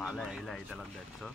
Ma lei, lei te l'ha detto?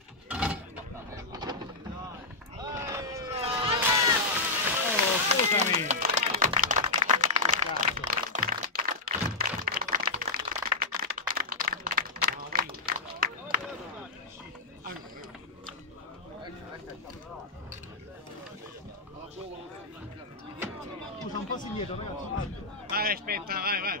Un po' indietro, ragazzi. Vai, aspetta, vai, vai.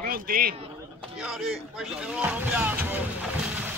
Pronti? Signori, questo è l'oro bianco!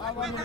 Agora,